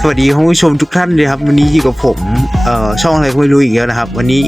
สวัสดีคุณผู้ชมทุกท่านเลยครับ วันนี้อยู่กับผมเอ่อช่องอะไรก็ไม่รู้อีกแล้วนะครับ วันนี้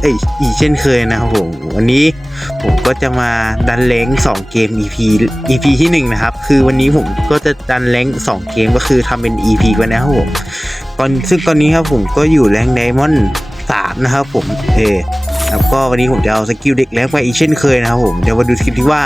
เอ้ยอีกเช่นเคยนะครับผมวันนี้ผมก็จะมาดันแรงสองเกม EP EP ที่หนึ่งนะครับ คือวันนี้ผมก็จะดันแรงสองเกมก็คือทำเป็น EP กันนะครับผมตอนซึ่งตอนนี้ครับผมก็อยู่แรงไดมอนด์สามนะครับผมเออแล้วก็วันนี้ผมจะเอาสกิลเด็กแรงไปอีกเช่นเคยนะครับผมเดี๋ยวมาดูคลิปที่ว่า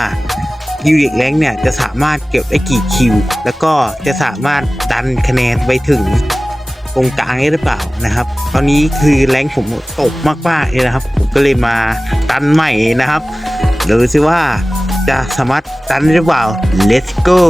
ยูเด็กแรงเนี่ยจะสามารถเก็บได้กี่คิว แล้วก็จะสามารถดันคะแนนไปถึงตรงกลางได้หรือเปล่านะครับ ตอนนี้คือแรงผมตกมากๆเลยนะครับ ผมก็เลยมาดันใหม่นะครับเดี๋ยวดูซิว่าจะสามารถดันได้หรือเปล่า let's go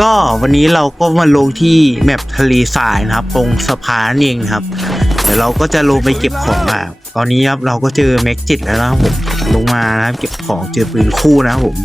ก็วันนี้เราก็มาลงที่แมปทะเลทรายนะครับ ตรงสะพานนั่นเองครับ เดี๋ยวเราก็จะลงไปเก็บของอะตอนนี้ครับเราก็เจอแม็กจิตแล้วนะผมลงมานะครับเก็บของเจอปืนคู่นะครับผม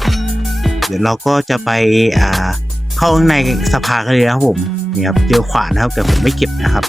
เดี๋ยวเราก็จะไปอ่าเข้าข้างในสภากันเลยนะครับผมนี่ครับเจอขวานนะครับแต่ผมไม่เก็บนะครับ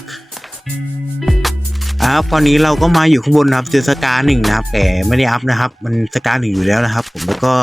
อ่าตอนนี้เราก็มาอยู่ข้างบนนะครับเจอสกาหนึ่งนะครับแต่ไม่ได้อัพนะครับ มันสกาหนึ่งอยู่แล้วนะครับ ผมแล้วก็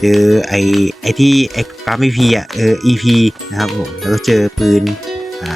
เจอไอไอที่ไอกราฟไอพีอะเออ EP นะครับผมแล้วก็เจอปืน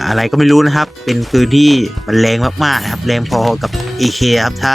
อะไรก็ไม่รู้นะครับ เป็นปืนที่มันแรงมากๆนะครับ แรงพอกับ AK ครับถ้า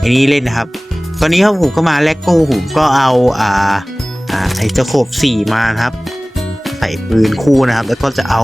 อันนี้เล่นนะครับ ตอนนี้ครับผมก็มาแลกโก้ผมก็เอาอ่าอ่าไอ้เจ้าโขบสี่มานะครับ ใส่ปืนคู่นะครับ แล้วก็จะเอา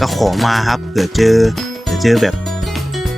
กระขอมาครับเผื่อเจอเผื่อเจอแบบ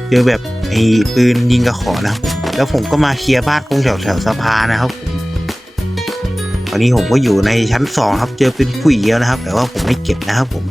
เจอแบบไอ้ปืนยิงกระขอนะครับแล้วผมก็มาเคลียร์บ้านตรงแถวแถวสะพานนะครับผมตอนนี้ผมก็อยู่ในชั้นสองครับ เจอปืนผู้หญิงแล้วนะครับ แต่ว่าผมไม่เก็บนะครับผม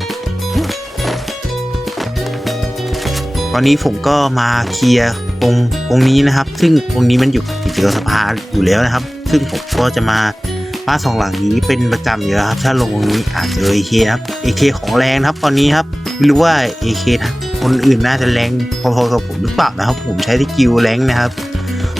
ตอนนี้ผมก็มาเคลียร์ตรงตรงนี้นะครับ ซึ่งตรงนี้มันอยู่ติดกับสะพานอยู่แล้วนะครับ ซึ่งผมก็จะมาบ้านสองหลังนี้เป็นประจำอยู่แล้วครับ ถ้าลงตรงนี้อาจจะเอเคครับเอเคของแรงครับ ตอนนี้ครับไม่รู้ว่าเอเคคนอื่นน่าจะแรงพอๆกับผมหรือเปล่านะครับ ผมใช้ที่กิวแรงนะครับ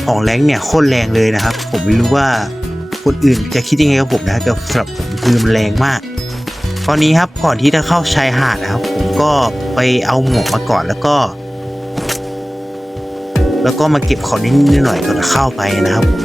ของแรงเนี่ยโคตรแรงเลยนะครับ ผมไม่รู้ว่าคนอื่นจะคิดยังไงกับผมนะแต่สำหรับผมคือมันแรงมากตอนนี้ครับก่อนที่จะเข้าชายหาดนะครับ ผมก็ไปเอาหมวกมาก่อนแล้วก็ แล้วก็มาเก็บของนิดหน่อยๆก่อนจะเข้าไปนะครับผม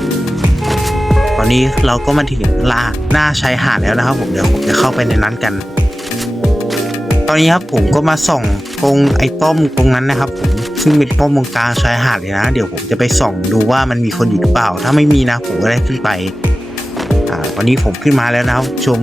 ตอนนี้เราก็มาถึงลาหน้าชายหาดแล้วนะครับ ผมเดี๋ยวผมจะเข้าไปในนั้นกัน ตอนนี้ครับผมก็มาส่องตรงไอ้ป้อมตรงนั้นนะครับ ผมซึ่งเป็นป้อมตรงกลางชายหาดเลยนะ เดี๋ยวผมจะไปส่องดูว่ามันมีคนอยู่หรือเปล่า ถ้าไม่มีนะผมก็ได้ขึ้นไปอ่าวันนี้ผมขึ้นมาแล้วนะครับชม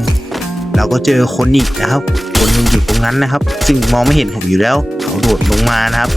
เราก็เจอคนอีกนะครับ คนหนึงอยู่ตรงนั้นนะครับ ซึ่งมองไม่เห็นผมอยู่แล้ว เขาโดดลงมานะครับ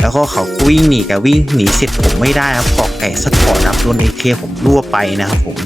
แล้วก็เขาก็วิ่งหนีแต่วิ่งหนีเสร็จผมไม่ได้ครับเกาะแกะสะกอนนะครับโดนเอเคผมรั่วไปนะครับผม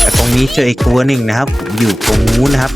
แต่ตรงนี้เจออีกตัวหนึ่งนะครับ ผมอยู่ตรงนู้นนะครับ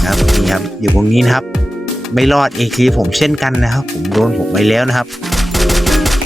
นะครับนี่ครับอยู่ตรงนี้นะครับ ไม่รอดเอเคผมเช่นกันนะครับ ผมโดนผมไปแล้วนะครับ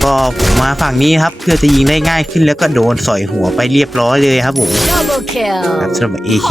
ก็ผมมาฝั่งนี้ครับเพื่อจะยิงได้ง่ายขึ้นแล้วก็โดนสอยหัวไปเรียบร้อยเลยครับผม Double ครับ kill. สำหรับ AK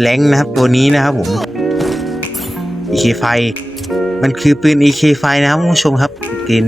แรงนะครับตัวนี้นะครับผม AK ไฟ มันคือปืน AK ไฟนะครับคุณผู้ชมครับเป็น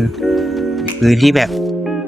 ปืนที่แบบ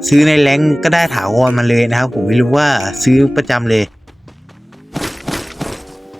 ซื้อในแรงก็ได้ถาวรมาเลยนะครับ ผมไม่รู้ว่าซื้อประจำเลย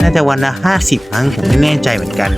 น่าจะวันละห้าสิบครั้งผมไม่แน่ใจเหมือนกัน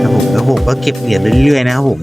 นะครับผมแล้วผมก็เก็บเหรียญเรื่อยๆนะครับผม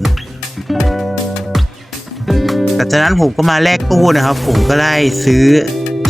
แต่จากนั้นผมก็มาแลกตู้นะครับ ผมก็ได้ซื้อ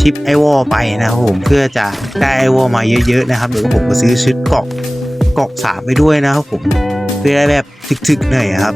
ชิปไอวอลไปนะครับผมเพื่อจะได้ไอวอลมาเยอะๆนะครับเดี๋ยวผมก็ซื้อชุดเกาะเกาะสามไปด้วยนะครับผม เพื่อได้แบบถึกๆหน่อยครับ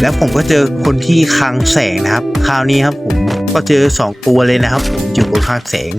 แล้วผมก็เจอคนที่คลังแสงนะครับ คราวนี้ครับผมก็เจอสองตัวเลยนะครับ ผมอยู่บนคลังแสง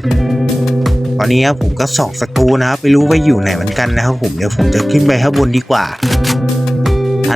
ตอนนี้ครับผมก็ส่องสกูนะครับ ไม่รู้ว่าอยู่ไหนเหมือนกันนะครับ ผมเดี๋ยวผมจะขึ้นไปข้างบนดีกว่า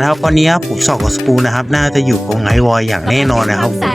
แล้วตอนนี้ครับผมส่องกับสกูนะครับ น่าจะอยู่ตรงไอวอลอย่างแน่นอนนะครับผม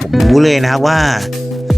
ผมรู้เลยนะครับว่า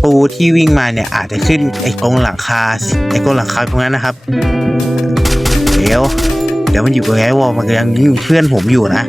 ปูที่วิ่งมาเนี่ยอาจจะขึ้นไอ้ตรงหลังคาไอ้ตรงหลังคาตรงนั้นนะครับ เดี๋ยว ดี๋ยวมันอยู่กับไอ้วอลมันยังยิงเพื่อนผมอยู่นะ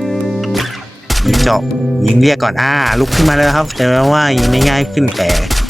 ยิงเจาะยิงเรียกก่อนอ่าลุกขึ้นมาแล้วครับแต่ว่ายิงได้ง่ายขึ้นแต่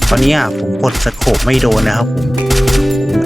ตอนนี้อะผมกดสโคปไม่โดนนะครับผม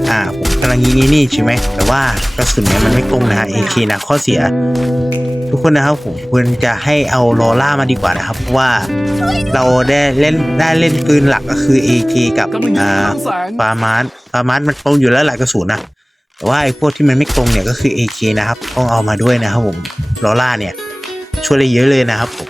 อ่าผมกำลังยิงนี่นี่ใช่ไหมแต่ว่ากระสุนเนี่ยมันไม่ตรงนะฮะเอเคนะข้อเสีย ทุกคนนะครับผมควรจะให้เอาลอล่ามาดีกว่านะครับเพราะว่าเราได้เล่นได้เล่นปืนหลักก็คือ AK กับกำลังยิงอ่าทาสปามาร์ปามาร์มันตรงอยู่แล้วหลายกระสุนนะ แต่ว่าไอ้พวกที่มันไม่ตรงเนี่ยก็คือ AK นะครับต้องเอามาด้วยนะครับผมลอล่าเนี่ยช่วยได้เยอะเลยนะครับผม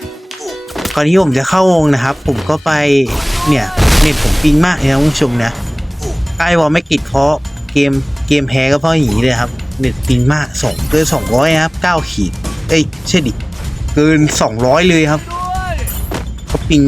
ก่อนที่ผมจะเข้าวงนะครับ ผมก็ไปเนี่ยเน็ตผมปิงมากเลยนะคุณผู้ชมนะใกล้วอลไม่ติดเพราะเกมเกมแพ้ก็เพราะอย่างนี้เลยครับเน็ตปิงมากสองเกินสองร้อยครับเก้าขีดเอ้ยใช่ดิเกินสองร้อยเลยครับก็ปิง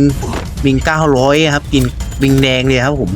ปิงเก้าร้อยครับปิงปิงแดงเลยครับผม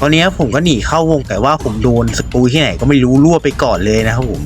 ตอนนี้ผมก็หนีเข้าวงแต่ว่าผมโดนสกูที่ไหนก็ไม่รู้รั่วไปก่อนเลยนะครับผม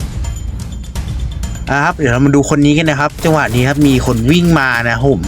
อะครับเดี๋ยวเรามาดูคนนี้กันนะครับ จังหวะนี้ครับมีคนวิ่งมานะผม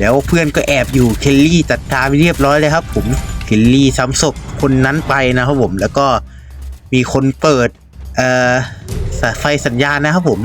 แล้วเพื่อนก็แอบอยู่เคลลี่จัดการไปเรียบร้อยเลยครับ ผมเคลลี่ซ้ำศพคนนั้นไปนะครับผมแล้วก็มีคนเปิดเอ่อสายไฟสัญญาณนะครับผม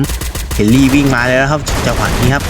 เคลลี่วิ่งมาแล้วครับจังหวะนี้ครับ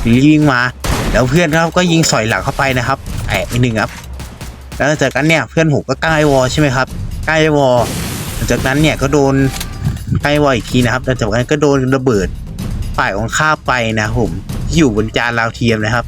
เคลลี่วิ่งมา แล้วเพื่อนครับก็ยิงสอยหลังเข้าไปนะครับแอบไปหนึ่งครับ แล้วจากนั้นเนี่ยเพื่อนผมก็ใกล้วอลใช่ไหมครับใกล้วอลหลังจากนั้นเนี่ยก็โดนใกล้วอลอีกทีนะครับแล้วจากนั้นก็โดนระเบิดฝ่ายของข้าไปนะผมที่อยู่บนจานดาวเทียมนะครับ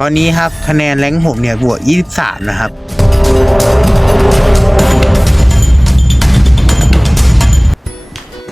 ตอนนี้ครับคะแนนแรงผมเนี่ยบวก 23 นะครับ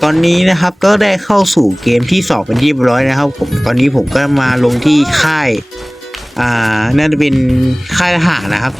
ตอนนี้นะครับก็ได้เข้าสู่เกมที่ 2 เป็นที่เรียบร้อยนะครับผมตอนนี้ผมก็มาลงที่ค่าย อ่าน่าจะเป็นค่ายทหารนะครับ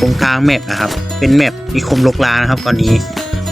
ตรงกลางแมปนะครับ เป็นแมปนิคมลกลานะครับ ตอนนี้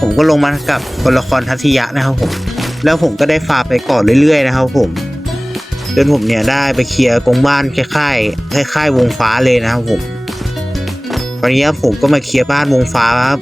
ผมก็ลงมากับตัวละครทัศยะนะครับผม แล้วผมก็ได้ฟาไปก่อนเรื่อยๆนะครับ ผมจนผมเนี่ยได้ไปเคลียร์กรงบ้านคล้ายๆคล้ายๆวงฟ้าเลยนะครับผมตอนนี้ผมก็มาเคลียร์บ้านวงฟ้าครับ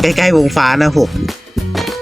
ใกล้ๆวงฟ้านะครับผม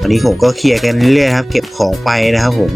วันนี้ผมก็เคลียร์กันเรื่อยๆครับ เก็บของไปนะครับผม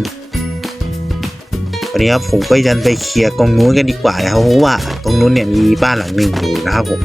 วันนี้ครับผมก็จะไปเคลียร์กองนู้นกันดีกว่านะครับเพราะว่าตรงนู้นเนี่ยมีบ้านหลังหนึ่งอยู่นะครับผม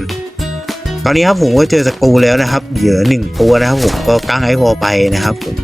ตอนนี้ครับผมก็เจอสกูแล้วนะครับเหยื่อหนึ่งตัวนะครับผมก็กั้งไอ้พอไปนะครับผม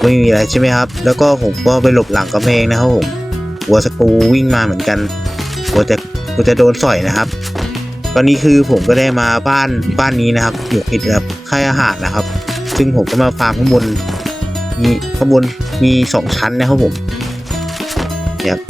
ไม่มีอะไรใช่ไหมครับ แล้วก็ผมก็ไปหลบหลังกำแพงนะครับผมหัวสกูวิ่งมาเหมือนกันกลัวจะกลัวจะโดนสอยนะครับ ตอนนี้คือผมก็ได้มาบ้านบ้านนี้นะครับ อยู่ติดกับค่ายอาหารนะครับ ซึ่งผมก็มาฟาร์มข้างบนมีข้างบนมีสองชั้นนะครับผม นี่ยครับ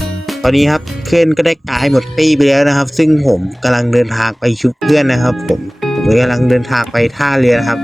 ตอนนี้ครับเพื่อนก็ได้กายหมดตี้ไปแล้วนะครับ ซึ่งผมกำลังเดินทางไปชุบเพื่อนนะครับ ผมผมกำลังเดินทางไปท่าเรือนะครับ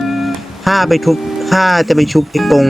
ถ้าไปทุบถ้าจะไปชุบที่ตรง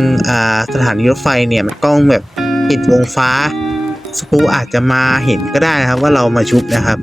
สถานีรถไฟเนี่ยมันต้องแบบปิดวงฟ้าสกูอาจจะมาเห็นก็ได้นะครับ ว่าเรามาชุบนะครับ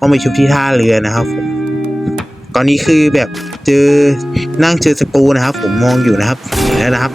ต้องไปชุบที่ท่าเรือนะครับผมตอนนี้คือแบบเจอนั่งเจอสกรูนะครับ ผมมองอยู่นะครับเห็นแล้วนะครับ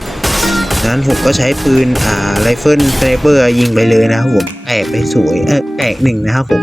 ดังนั้นผมก็ใช้ปืนอ่าไรเฟิลสไนเปอร์ยิงไปเลยนะครับผมแตกไปสวยเออแตกหนึ่งนะครับผม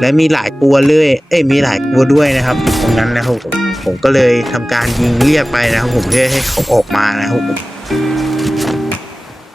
และมีหลายตัวเลย เอ้ยมีหลายตัวด้วยนะครับตรงนั้นนะครับผมผมก็เลยทำการยิงเรียกไปนะครับผมเพื่อให้เขาออกมานะครับผม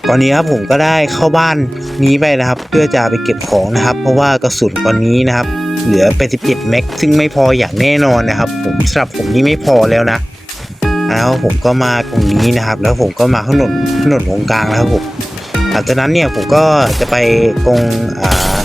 ตอนนี้ครับผมก็ได้เข้าบ้านนี้ไปนะครับ เพื่อจะไปเก็บของนะครับ เพราะว่ากระสุนตอนนี้นะครับ เหลือเป็น11แม็กซึ่งไม่พออย่างแน่นอนนะครับ ผมสำหรับผมนี่ไม่พอแล้วนะ แล้วผมก็มาตรงนี้นะครับ แล้วผมก็มาถนนถนนตรงกลางแล้วครับผมหลังจากนั้นเนี่ยผมก็จะไปตรงอ่า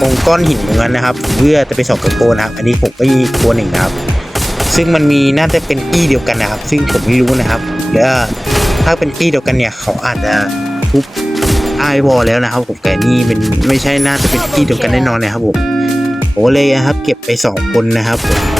ตรงก้อนหินตรงนั้นนะครับ เพื่อจะไปส่องกระโปรงนะครับ อันนี้ผมก็มีตัวหนึ่งนะครับ ซึ่งมันมีน่าจะเป็นตี้เดียวกันนะครับ ซึ่งผมไม่รู้นะครับแล้วถ้าเป็นตี้เดียวกันเนี่ยเขาอาจจะทุบไอวอลแล้วนะครับผมแต่นี่เป็นไม่ใช่น่าจะเป็นตี้เดียวกันแน่นอนนะครับผมผมก็เลยนะครับ เก็บไปสองคนนะครับผม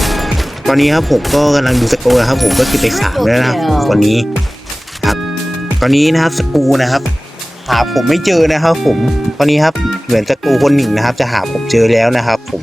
ตอนนี้ครับผมก็กำลังดูสกรูนะครับ ผมก็เก็บไปสามแล้วนะครับวันนี้ครับ ตอนนี้นะครับสกรูนะครับ หาผมไม่เจอนะครับ ผมตอนนี้ครับเหมือนสกรูคนหนึ่งนะครับ จะหาผมเจอแล้วนะครับ ผม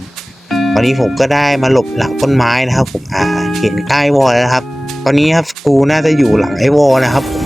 ตอนนี้ผมก็ได้มาหลบหลังต้นไม้นะครับ ผมอ่าเห็นใกล้วอลแล้วนะครับ ตอนนี้ครับสกรูน่าจะอยู่หลังไอ้วอลนะครับ ผม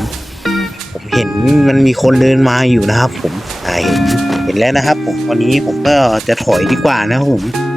ผมเห็นมันมีคนเดินมาอยู่นะครับ ผมอ่าเห็นเห็นแล้วนะครับ ผมตอนนี้ผมก็จะถอยดีกว่านะครับผมเพราะ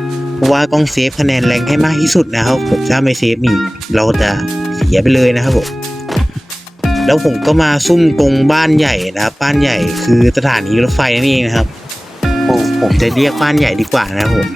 ว่าต้องเซฟคะแนนแรงให้มากที่สุดนะครับผมถ้าไม่เซฟนี่เราจะเสียไปเลยนะครับผมแล้วผมก็มาซุ่มตรงบ้านใหญ่นะครับบ้านใหญ่คือสถานีรถไฟนั่นเองนะครับผมผมจะเรียกบ้านใหญ่ดีกว่านะครับผม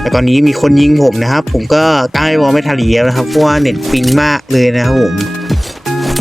แต่ตอนนี้มีคนยิงผมนะครับ ผมก็ตั้งไอ้วอลไม่ทันแล้วนะครับเพราะว่าเน็ตปิงมากเลยนะครับผม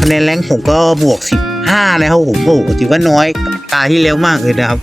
คะแนนแรงผมก็บวกสิบห้านะครับผมโอ้โหถือว่าน้อยกับตาที่แล้วมากเลยนะครับ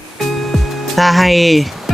ถ้าให้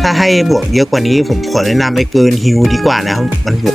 ถ้าให้บวกเยอะกว่านี้ผมขอแนะนำไปเกินฮิวดีกว่านะครับมันบวก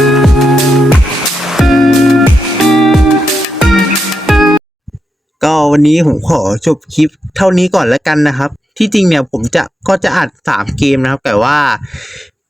ก็วันนี้ผมขอจบคลิปเท่านี้ก่อนแล้วกันนะครับ ที่จริงเนี่ยผมจะก็จะอัดสามเกมนะครับ แต่ว่า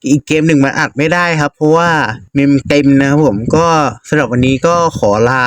อีกเกมหนึ่งมันอัดไม่ได้ครับ เพราะว่าเมมเต็มนะครับผมก็สำหรับวันนี้ก็ขอลา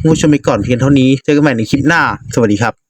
ผู้ชมไปก่อนเพียงเท่านี้ เจอกันใหม่ในคลิปหน้า สวัสดีครับ